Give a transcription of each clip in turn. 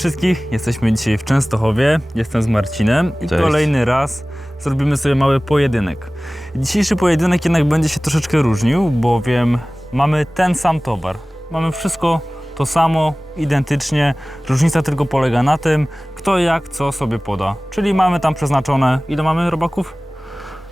Wszystkich, jesteśmy dzisiaj w Częstochowie, jestem z Marcinem i Cześć. kolejny raz zrobimy sobie mały pojedynek. Dzisiejszy pojedynek jednak będzie się troszeczkę różnił, bowiem mamy ten sam towar. Mamy wszystko to samo, identycznie, różnica tylko polega na tym, kto jak co sobie poda. Czyli mamy tam przeznaczone, ile mamy robaków?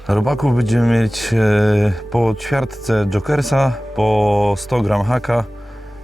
Robaków będziemy mieć e, po ćwiartce Jokersa, po 100 gram haka,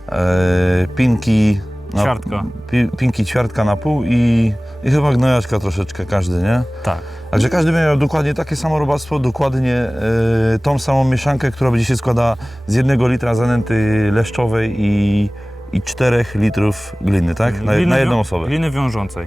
e, pinki... na- Ćwiartka. Pi, pinki ćwiartka na pół i, i chyba gnojaczka troszeczkę każdy, nie? Tak. Także każdy miał dokładnie takie samo robactwo, dokładnie e, tą samą mieszankę, która będzie się składała z jednego litra zanęty leszczowej i, i 4 litrów gliny, tak? Na, Gliny na jedną osobę. Gliny wiążącej.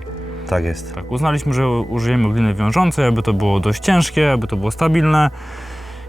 Tak jest. Tak, uznaliśmy, że użyjemy gliny wiążącej, aby to było dość ciężkie, aby to było stabilne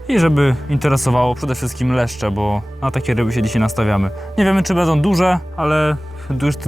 i żeby interesowało przede wszystkim leszcze, bo na takie ryby się dzisiaj nastawiamy. Nie wiemy, czy będą duże, ale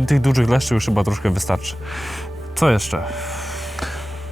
tych dużych leszczy już chyba troszkę wystarczy. Co jeszcze?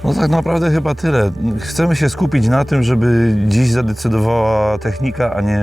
No tak naprawdę chyba tyle. Chcemy się skupić na tym, żeby dziś zadecydowała technika, a nie,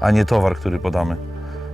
a nie towar, który podamy.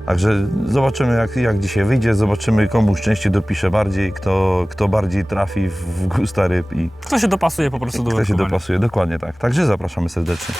Także zobaczymy jak, jak dzisiaj wyjdzie, zobaczymy komu szczęście dopisze bardziej, kto, kto bardziej trafi w, gusta ryb i Kto się dopasuje po prostu do kto się dopasuje. Dokładnie tak. Także zapraszamy serdecznie.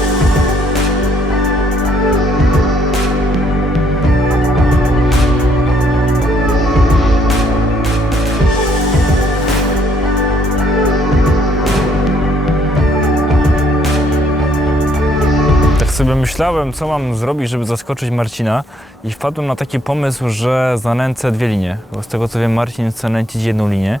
Myślałem, co mam zrobić, żeby zaskoczyć Marcina i wpadłem na taki pomysł, że zanęcę dwie linie. Bo z tego co wiem, Marcin chce nęcić jedną linię.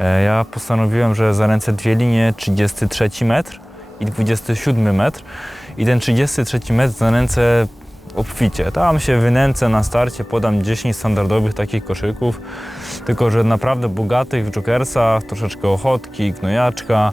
E, Ja postanowiłem, że zanęcę dwie linie, 33 metr i 27 metr. I ten 33 metr zanęcę obficie. Tam się wynęcę na starcie, podam 10 standardowych takich koszyków, tylko że naprawdę bogatych w jokersa, troszeczkę ochotki, gnojaczka,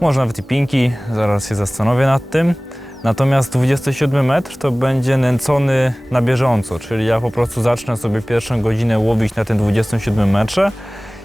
może nawet i pinki, zaraz się zastanowię nad tym. Natomiast 27 metr to będzie nęcony na bieżąco, czyli ja po prostu zacznę sobie pierwszą godzinę łowić na tym 27 metrze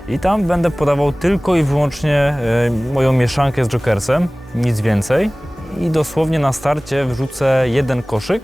i tam będę podawał tylko i wyłącznie e, moją mieszankę z jokersem, nic więcej. I dosłownie na starcie wrzucę jeden koszyk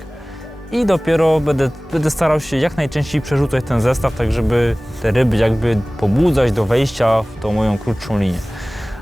i dopiero będę, będę starał się jak najczęściej przerzucać ten zestaw, tak żeby te ryby jakby pobudzać do wejścia w tą moją krótszą linię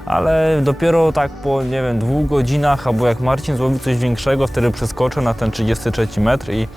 ale dopiero tak po, nie wiem, dwóch godzinach, albo jak Marcin złowi coś większego, wtedy przeskoczę na ten 33 metr i,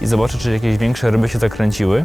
i zobaczę, czy jakieś większe ryby się zakręciły.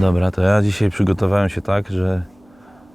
Dobra, to ja dzisiaj przygotowałem się tak, że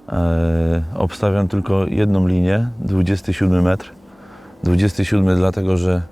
e, obstawiam tylko jedną linię, 27 metr. 27 dlatego, że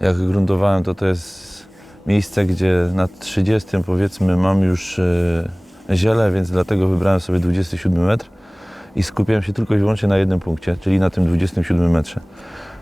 jak gruntowałem, to to jest miejsce, gdzie na 30 powiedzmy mam już e, ziele, więc dlatego wybrałem sobie 27 metr i skupiłem się tylko i wyłącznie na jednym punkcie, czyli na tym 27 metrze.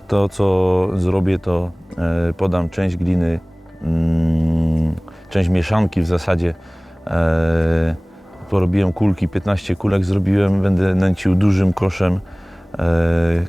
To, co zrobię, to e, podam część gliny, mm, część mieszanki w zasadzie E, porobiłem kulki, 15 kulek zrobiłem, będę nęcił dużym koszem,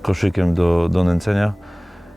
koszykiem do, do nęcenia.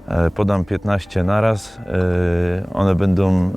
E, podam 15 naraz, e, one będą e,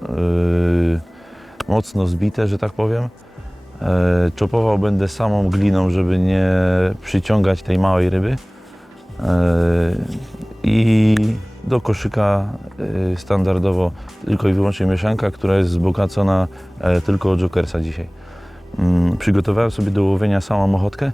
mocno zbite, że tak powiem. Czopował będę samą gliną, żeby nie przyciągać tej małej ryby. I do koszyka standardowo tylko i wyłącznie mieszanka, która jest wzbogacona tylko od Jokersa dzisiaj. Mm, Przygotowałem sobie do łowienia samą ochotkę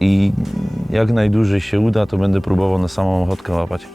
i jak najdłużej się uda, to będę próbował na samą ochotkę łapać.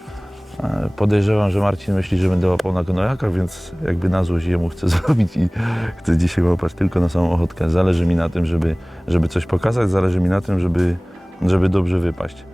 E, Podejrzewam, że Marcin myśli, że będę łapał na gnojakach, więc jakby na złość jemu chcę zrobić i chcę dzisiaj łapać tylko na samą ochotkę. Zależy mi na tym, żeby, żeby coś pokazać, zależy mi na tym, żeby, żeby dobrze wypaść.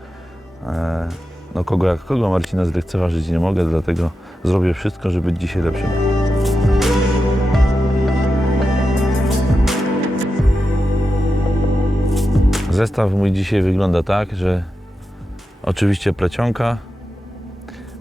E, No kogo jak kogo, Marcina zlekceważyć nie mogę, dlatego zrobię wszystko, żeby być dzisiaj lepszym. Zestaw mój dzisiaj wygląda tak, że oczywiście plecionka,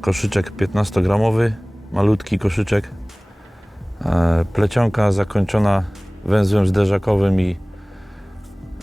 koszyczek 15-gramowy, malutki koszyczek, e, plecionka zakończona węzłem zderzakowym i,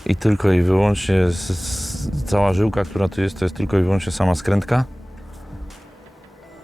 i tylko i wyłącznie z, z cała żyłka, która tu jest, to jest tylko i wyłącznie sama skrętka.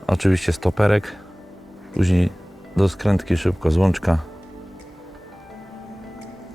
Oczywiście stoperek. Później do skrętki szybko złączka.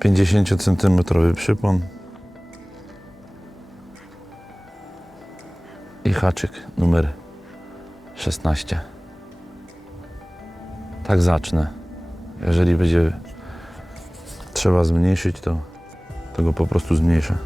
50 cm przypon. I haczyk numer 16. Tak zacznę. Jeżeli będzie trzeba zmniejszyć, to, to go po prostu zmniejszę.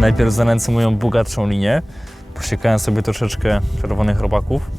Najpierw zanęcę moją bogatszą linię. Posiekałem sobie troszeczkę czerwonych robaków.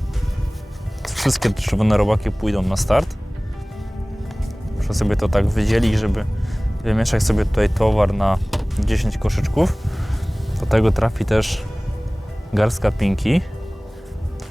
Wszystkie te czerwone robaki pójdą na start. Muszę sobie to tak wydzielić, żeby wymieszać sobie tutaj towar na 10 koszyczków. Do tego trafi też garstka pinki,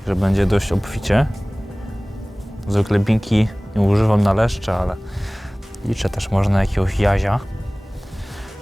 że będzie dość obficie. Zwykle pinki nie używam na leszcze, ale liczę też może na jakiegoś jazia.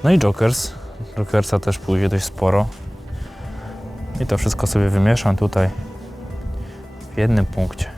No i jokers. Jokersa też pójdzie dość sporo. I to wszystko sobie wymieszam tutaj w jednym punkcie.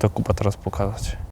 To Kuba teraz pokazać.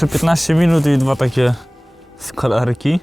Pierwsze 15 minut i dwa takie skalarki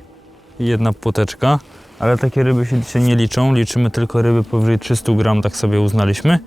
i jedna płoteczka. Ale takie ryby się dzisiaj nie liczą. Liczymy tylko ryby powyżej 300 gram, tak sobie uznaliśmy.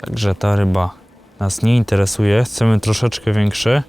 Także ta ryba nas nie interesuje. Chcemy troszeczkę większe.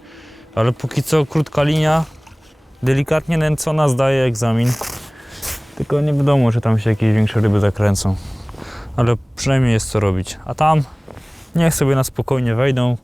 Ale póki co krótka linia, delikatnie nęcona, zdaje egzamin. Tylko nie wiadomo, czy tam się jakieś większe ryby zakręcą. Ale przynajmniej jest co robić. A tam niech sobie na spokojnie wejdą,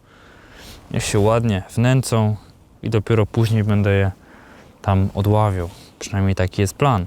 niech się ładnie wnęcą i dopiero później będę je tam odławiał. Przynajmniej taki jest plan.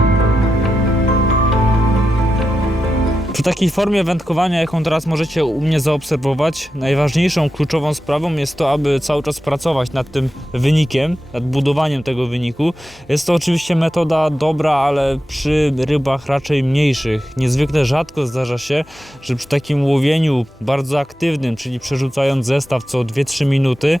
Takiej formie wędkowania, jaką teraz możecie u mnie zaobserwować, najważniejszą, kluczową sprawą jest to, aby cały czas pracować nad tym wynikiem, nad budowaniem tego wyniku. Jest to oczywiście metoda dobra, ale przy rybach raczej mniejszych. Niezwykle rzadko zdarza się, że przy takim łowieniu bardzo aktywnym, czyli przerzucając zestaw co 2-3 minuty,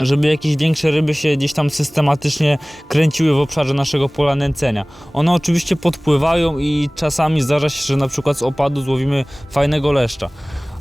żeby jakieś większe ryby się gdzieś tam systematycznie kręciły w obszarze naszego pola nęcenia. One oczywiście podpływają i czasami zdarza się, że na przykład z opadu złowimy fajnego leszcza,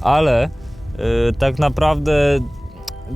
ale yy, tak naprawdę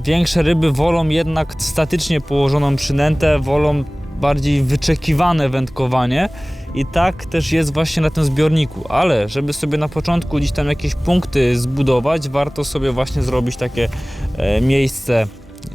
większe ryby wolą jednak statycznie położoną przynętę, wolą bardziej wyczekiwane wędkowanie i tak też jest właśnie na tym zbiorniku, ale żeby sobie na początku gdzieś tam jakieś punkty zbudować, warto sobie właśnie zrobić takie e, miejsce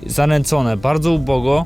zanęcone bardzo ubogo,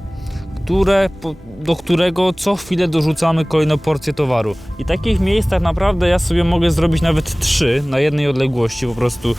które, do którego co chwilę dorzucamy kolejną porcję towaru. I takich miejsc tak naprawdę ja sobie mogę zrobić nawet trzy na jednej odległości, po prostu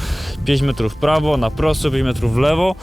5 metrów w prawo, na prosto, 5 metrów w lewo.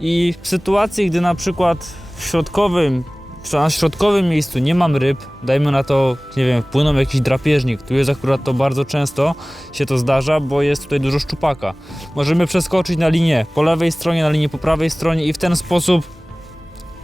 I w sytuacji, gdy na przykład w środkowym na środkowym miejscu nie mam ryb, dajmy na to, nie wiem, płyną jakiś drapieżnik, tu jest akurat to bardzo często się to zdarza, bo jest tutaj dużo szczupaka. Możemy przeskoczyć na linię po lewej stronie, na linię po prawej stronie i w ten sposób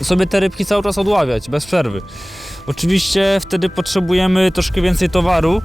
sobie te rybki cały czas odławiać, bez przerwy. Oczywiście wtedy potrzebujemy troszkę więcej towaru,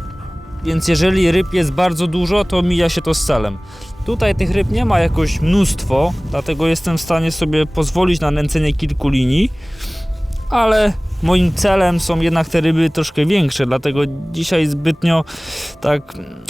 więc jeżeli ryb jest bardzo dużo, to mija się to z celem. Tutaj tych ryb nie ma jakoś mnóstwo, dlatego jestem w stanie sobie pozwolić na nęcenie kilku linii, ale moim celem są jednak te ryby troszkę większe, dlatego dzisiaj zbytnio tak mm,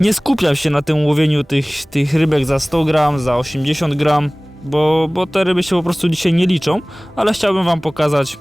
nie skupiam się na tym łowieniu tych, tych rybek za 100 gram, za 80 gram, bo, bo te ryby się po prostu dzisiaj nie liczą, ale chciałbym Wam pokazać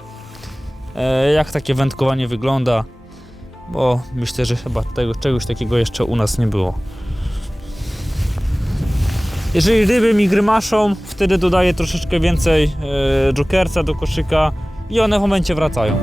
e, jak takie wędkowanie wygląda, bo myślę, że chyba tego, czegoś takiego jeszcze u nas nie było. Jeżeli ryby mi grymaszą, wtedy dodaję troszeczkę więcej e, jokersa do koszyka i one w momencie wracają.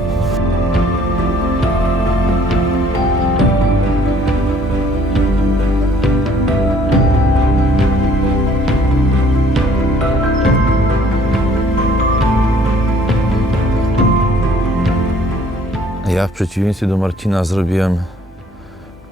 Ja w przeciwieństwie do Marcina zrobiłem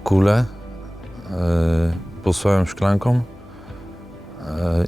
kulę, e, posłałem szklanką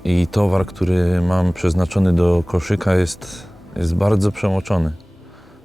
i towar, który mam przeznaczony do koszyka jest, jest bardzo przemoczony.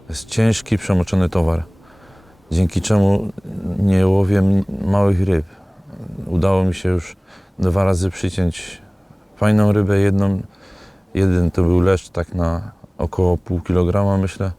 Jest ciężki, przemoczony towar, dzięki czemu nie łowię małych ryb. Udało mi się już dwa razy przyciąć fajną rybę, jedną, jeden to był leszcz tak na około pół kilograma myślę,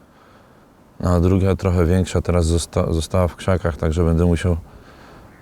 a druga trochę większa teraz zosta została w krzakach, także będę musiał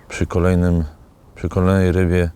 przy kolejnym, przy kolejnej rybie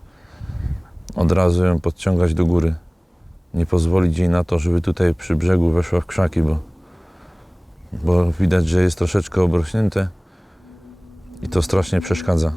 od razu ją podciągać do góry. Nie pozwolić jej na to, żeby tutaj przy brzegu weszła w krzaki, bo, bo widać, że jest troszeczkę obrośnięte i to strasznie przeszkadza.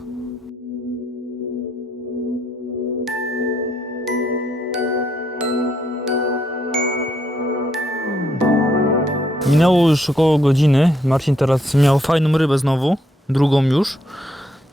Minęło już około godziny. Marcin teraz miał fajną rybę znowu, drugą już.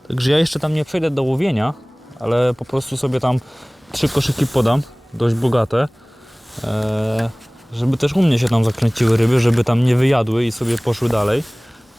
Także ja jeszcze tam nie przejdę do łowienia, ale po prostu sobie tam trzy koszyki podam, dość bogate. Eee, żeby też u mnie się tam zakręciły ryby, żeby tam nie wyjadły i sobie poszły dalej.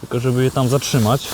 Tylko żeby je tam zatrzymać.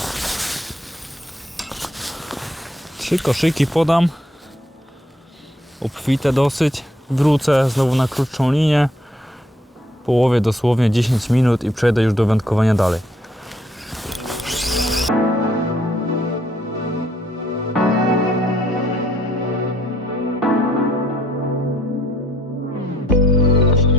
Trzy koszyki podam. Obfite dosyć. Wrócę znowu na krótszą linię połowie dosłownie 10 minut i przejdę już do wędkowania dalej.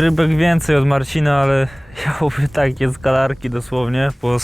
Rybek więcej od Marcina, ale ja łowię takie skalarki dosłownie, bo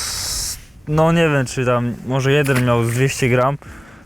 no nie wiem czy tam, może jeden miał z 200 gram,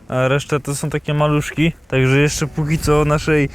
a reszta to są takie maluszki, także jeszcze póki co naszej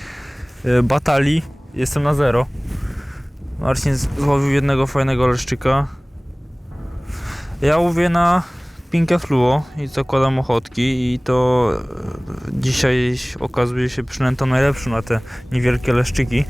e, batalii jestem na zero. Marcin złowił jednego fajnego leszczyka. Ja łowię na Pinkę Fluo i zakładam ochotki i to e, dzisiaj okazuje się przynętą najlepszą na te niewielkie leszczyki.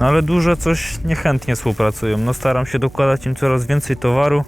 No ale duże coś niechętnie współpracują. No staram się dokładać im coraz więcej towaru,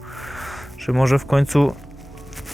że może w końcu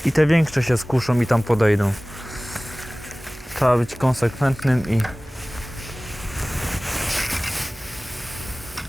i te większe się skuszą i tam podejdą. Trzeba być konsekwentnym i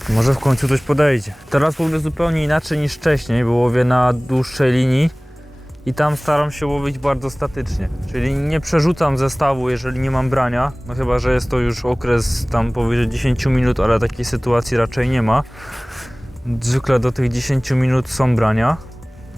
może w końcu coś podejdzie. Teraz łowię zupełnie inaczej niż wcześniej, bo łowię na dłuższej linii i tam staram się łowić bardzo statycznie. Czyli nie przerzucam zestawu, jeżeli nie mam brania, no chyba, że jest to już okres tam powyżej 10 minut, ale takiej sytuacji raczej nie ma. Zwykle do tych 10 minut są brania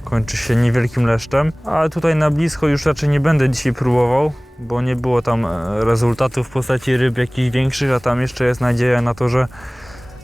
kończy się niewielkim leszczem, ale tutaj na blisko już raczej nie będę dzisiaj próbował, bo nie było tam e, rezultatów w postaci ryb jakichś większych, a tam jeszcze jest nadzieja na to, że,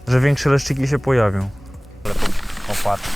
że większe leszczyki się pojawią. Popatrz.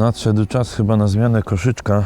Nadszedł czas chyba na zmianę koszyczka.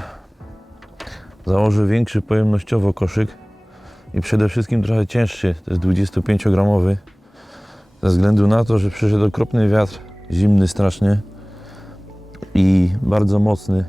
Założę większy pojemnościowo koszyk i przede wszystkim trochę cięższy, to jest 25-gramowy. Ze względu na to, że przyszedł okropny wiatr, zimny strasznie i bardzo mocny.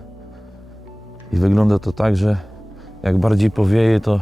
I wygląda to tak, że jak bardziej powieje, to,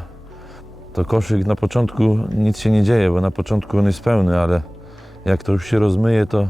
to koszyk na początku nic się nie dzieje, bo na początku on jest pełny, ale jak to już się rozmyje, to,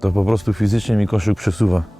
to po prostu fizycznie mi koszyk przesuwa.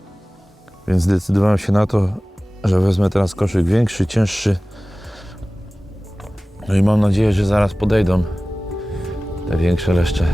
Więc zdecydowałem się na to, że wezmę teraz koszyk większy, cięższy. No i mam nadzieję, że zaraz podejdą te większe leszcze.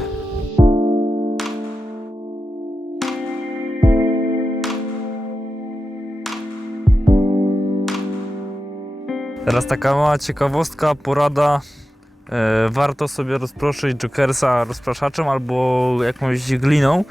Teraz taka mała ciekawostka, porada. E, warto sobie rozproszyć jokersa rozpraszaczem albo jakąś gliną,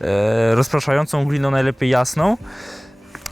e, rozpraszającą gliną, najlepiej jasną.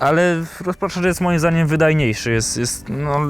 Ale rozpraszacz jest moim zdaniem wydajniejszy, jest, jest no,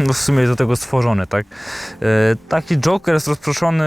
no w sumie do tego stworzony, tak. E, taki joker rozproszony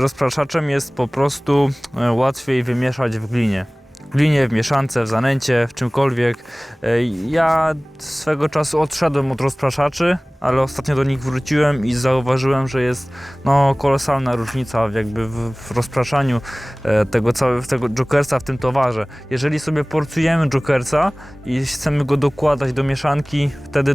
rozpraszaczem jest po prostu łatwiej wymieszać w glinie. Glinie, w mieszance, w zanęcie, w czymkolwiek. E, Ja swego czasu odszedłem od rozpraszaczy, ale ostatnio do nich wróciłem i zauważyłem, że jest no, kolosalna różnica w jakby w, w rozpraszaniu e, tego całego jokersa w tym towarze. Jeżeli sobie porcujemy jokersa i chcemy go dokładać do mieszanki, wtedy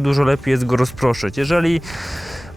dużo lepiej jest go rozproszyć. Jeżeli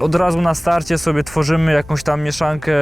od razu na starcie sobie tworzymy jakąś tam mieszankę e,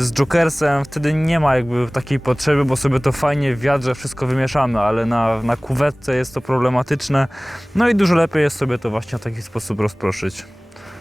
z jokersem, wtedy nie ma jakby takiej potrzeby, bo sobie to fajnie w wiadrze wszystko wymieszamy, ale na, na kuwetce jest to problematyczne. No i dużo lepiej jest sobie to właśnie w taki sposób rozproszyć.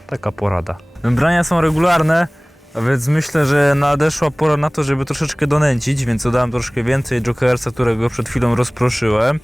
Taka porada. Brania są regularne, więc myślę, że nadeszła pora na to, żeby troszeczkę donęcić, więc dodałem troszkę więcej jokersa, którego przed chwilą rozproszyłem.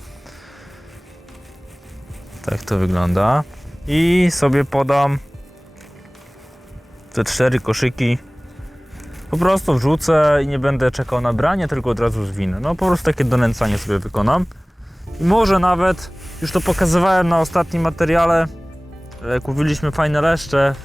Tak to wygląda. I sobie podam te cztery koszyki. Po prostu wrzucę i nie będę czekał na branie, tylko od razu zwinę. No po prostu takie donęcanie sobie wykonam. I może nawet, już to pokazywałem na ostatnim materiale, jak łowiliśmy fajne leszcze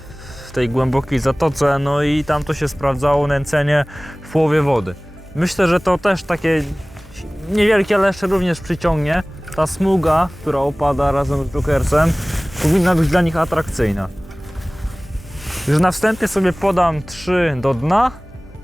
w tej głębokiej zatoce, no i tam to się sprawdzało nęcenie w połowie wody. Myślę, że to też takie niewielkie leszcze również przyciągnie. Ta smuga, która opada razem z jokersem, powinna być dla nich atrakcyjna. Już na wstępie sobie podam 3 do dna,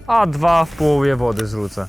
a 2 w połowie wody zrzucę.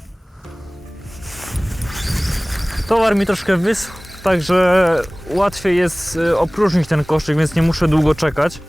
Towar mi troszkę wyschł, także łatwiej jest y, opróżnić ten koszyk, więc nie muszę długo czekać.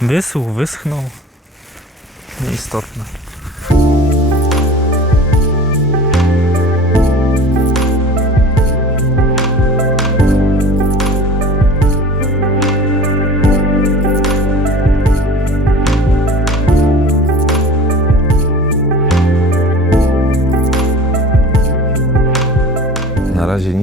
Wysłuch, wyschnął. Nieistotne.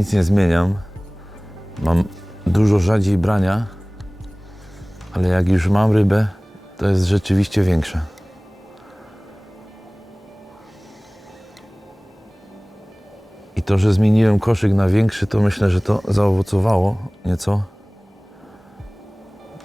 Nic nie zmieniam. Mam dużo rzadziej brania, ale jak już mam rybę, to jest rzeczywiście większa. I to, że zmieniłem koszyk na większy, to myślę, że to zaowocowało nieco.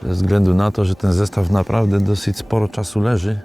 Ze względu na to, że ten zestaw naprawdę dosyć sporo czasu leży.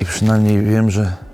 I przynajmniej wiem, że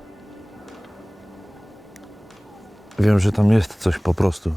Wiem, że tam jest coś po prostu.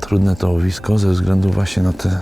Trudne to łowisko ze względu właśnie na tę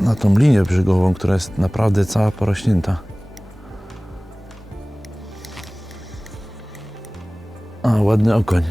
na tą linię brzegową, która jest naprawdę cała porośnięta. A, ładny okoń.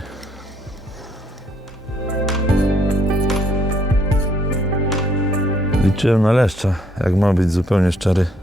Liczyłem na leszcza, jak mam być zupełnie szczery.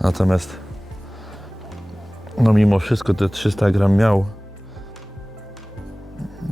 Natomiast no mimo wszystko te 300 gram miał,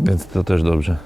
więc to też dobrze.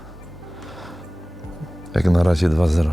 Jak na razie 2-0.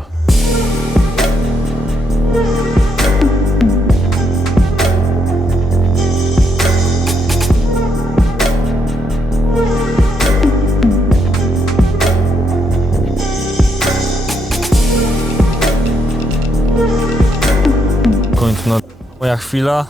Moja chwila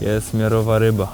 jest miarowa ryba.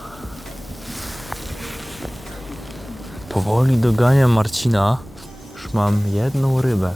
Powoli doganiam Marcina. Już mam jedną rybę.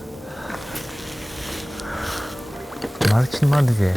Marcin ma dwie.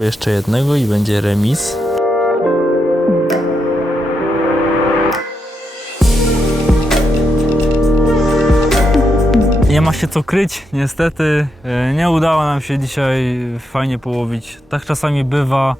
Jeszcze jednego i będzie remis. Nie ma się co kryć, niestety. E, Nie udało nam się dzisiaj fajnie połowić. Tak czasami bywa.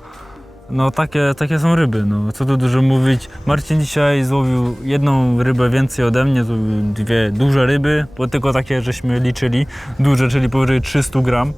No takie, takie są ryby, no co tu dużo mówić. Marcin dzisiaj złowił jedną rybę więcej ode mnie, złowił dwie duże ryby, bo tylko takie żeśmy liczyli. Duże, czyli powyżej 300 gram.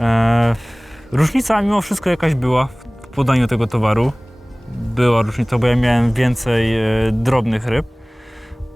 E, różnica mimo wszystko jakaś była w podaniu tego towaru. Była różnica, bo ja miałem więcej e, drobnych ryb.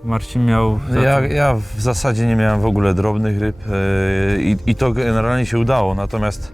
Marcin miał... Ja, ja w zasadzie nie miałem w ogóle drobnych ryb yy, i, i to generalnie się udało, natomiast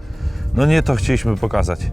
no nie to chcieliśmy pokazać.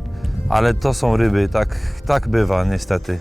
Ale to są ryby, tak, tak bywa niestety.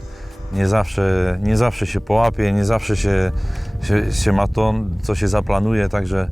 Nie zawsze, nie zawsze się połapie, nie zawsze się, się, się ma to, co się zaplanuje, także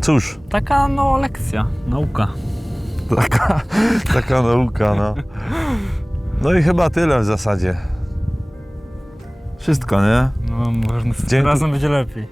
cóż, Taka no lekcja, nauka. taka, taka nauka, no. No i chyba tyle w zasadzie. Wszystko, nie? No może następnym Dzięki- razem będzie lepiej.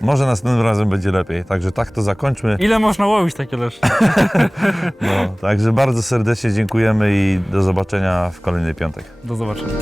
Może następnym razem będzie lepiej, także tak to zakończmy. Ile można łowić takie leszcze? No, także bardzo serdecznie dziękujemy i do zobaczenia w kolejny piątek. Do zobaczenia.